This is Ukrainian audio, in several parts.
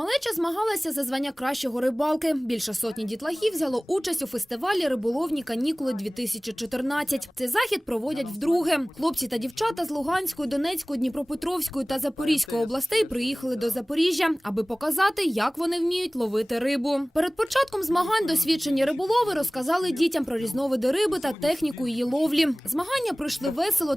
Малеча змагалася за звання кращого рибалки. Більше сотні дітлахів взяло участь у фестивалі риболовні канікули 2014. Цей захід проводять вдруге. Хлопці та дівчата з Луганської, Донецької, Дніпропетровської та Запорізької областей приїхали до Запоріжжя, аби показати, як вони вміють ловити рибу. Перед початком змагань досвідчені риболови розказали дітям про різновиди риби та техніку її ловлі. Змагання пройшли весело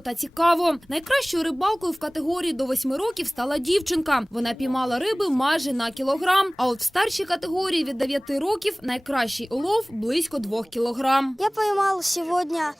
та цікаво. Найкращою рибалкою в категорії до 8 років стала дівчинка. Вона піймала риби майже на кілограм. А от в старшій категорії від 9 років найкращий улов близько 2 кілограм. Я поймал сегодня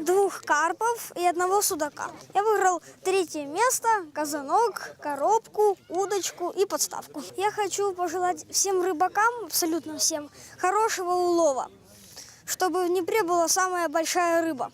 двух карпов и одного судака. Я выиграл третье место, казанок, коробку, удочку и подставку. Я хочу пожелать всем рыбакам, абсолютно всем, хорошего улова, чтобы в Днепре была самая большая рыба.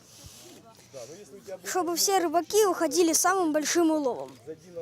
Чтобы все рыбаки уходили с самым большим уловом.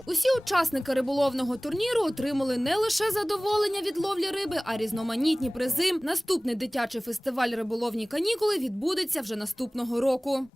Усі учасники риболовного турніру отримали не лише задоволення від ловлі риби, а різноманітні призи. Наступний дитячий фестиваль риболовні канікули відбудеться вже наступного року.